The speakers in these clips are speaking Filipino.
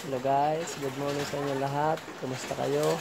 Hello guys, good morning sa inyo lahat. Kumusta kayo?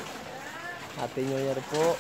Happy New Year po.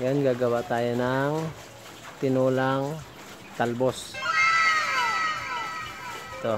Ngayon gagawa tayo ng tinulang talbos. Ito.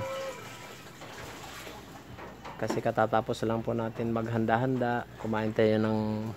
Kasi katatapos lang po natin maghanda-handa. Kumain tayo ng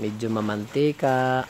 medyo mamantika.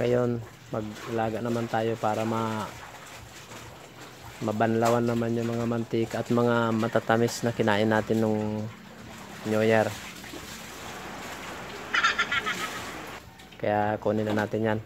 Ngayon, maglaga naman tayo para ma mabanlawan naman yung mga mantika at mga matatamis na kinain natin nung New Year. Kaya kunin na natin yan.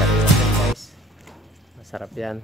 Sariwa yan guys. Masarap yan.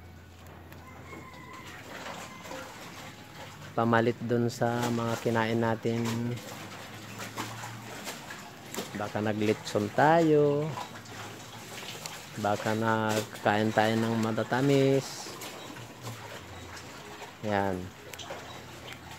Pamalit dun sa mga kinain natin. Baka naglitson tayo. Baka nagkain tayo ng matatamis. Yan.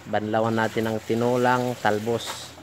Banlawan natin ng tinulang talbos.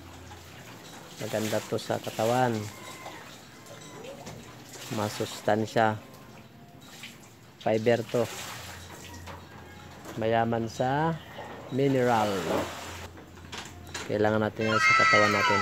Maganda to sa katawan. Masustansya. Fiber to. Mayaman sa mineral. Kailangan natin yan sa katawan natin.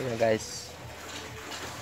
Yan guys.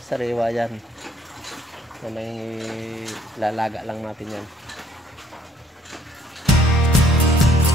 Sariwa yan. Yan ay lalaga lang natin yan.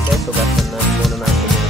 Okay sugatan na muna natin. yung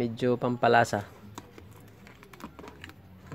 medyo pampalasa.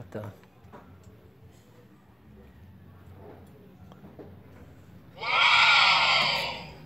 Ito.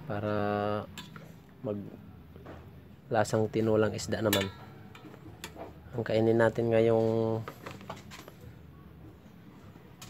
Para mag lasang tinulang isda naman. Ang kainin natin ngayong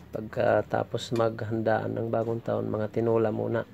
pagkatapos maghandaan ng bagong taon mga tinula muna.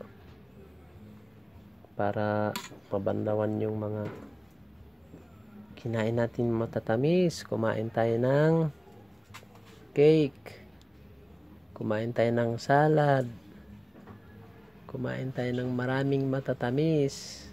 Para mabandawan yung mga kinain natin matatamis. Kumain tayo ng cake. Kumain tayo ng salad. Kumain tayo ng maraming matatamis.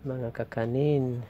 Mga kakanin.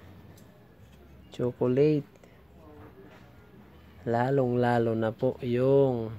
Chocolate. Lalong lalo na po yung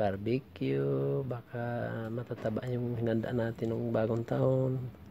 barbecue. Baka matataba yung hinanda natin ng bagong taon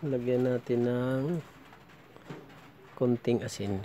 lagyan natin ng konting asin.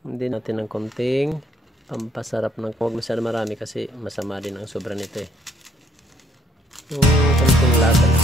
Hindi natin ng konting pampasarap ng huwag masyado marami kasi masama din ang sobra nito eh. Yung konting lasa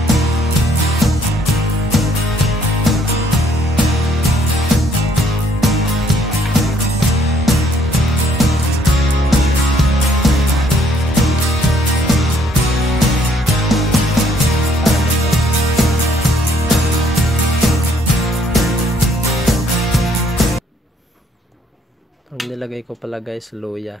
nilagay ko pala guys luya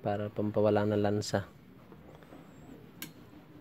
para pampawala ng lansa.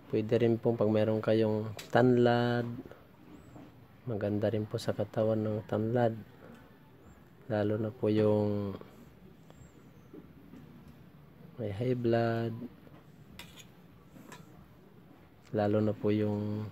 Pwede rin po pag meron kayong tanlad. Maganda rin po sa katawan ng tanlad. Lalo na po yung may high blood. Lalo na po yung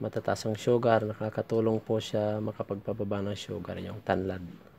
matataas ang sugar. Nakakatulong po siya makapagpababa ng sugar yung tanlad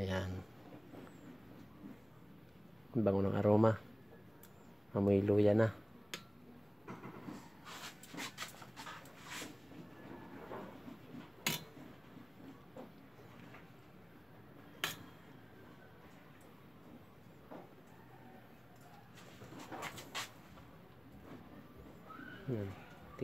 ayan ang bango ng aroma amoy luya na.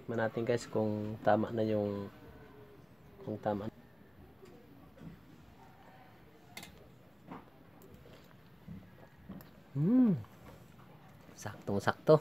Tikman natin guys kung tama na yung kung tama. Hmm. Saktong sakto.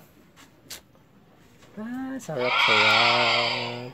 Ah, sarap sarap.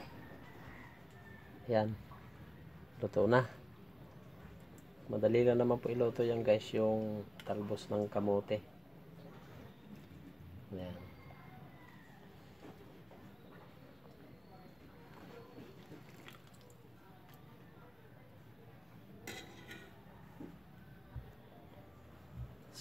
Yan. Luto na. Madali lang naman po iluto yan guys yung talbos ng kamote. Yan.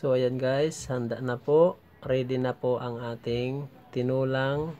So ayan guys, handa na po. Ready na po ang ating tinulang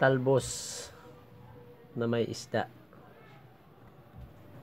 talbos na may isda.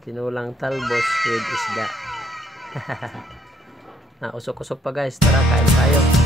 Tinulang talbos with isda. na usok-usok pa guys. Tara, kain tayo.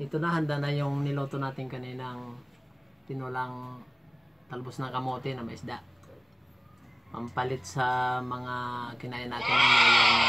Ito na handa na yung niloto natin kaninang tinulang talbos ng kamote na may isda. Pampalit sa mga kinain natin ng mayor na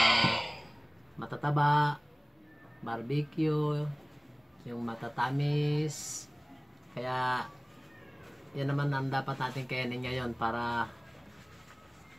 matataba, barbecue, yung matatamis. Kaya yan naman ang dapat natin kainin ngayon para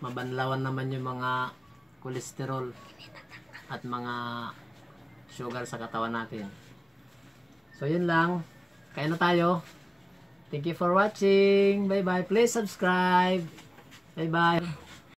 mabanlawan naman yung mga kolesterol at mga sugar sa katawan natin. So yun lang. Kain na tayo. Thank you for watching. Bye bye. Please subscribe. Bye bye.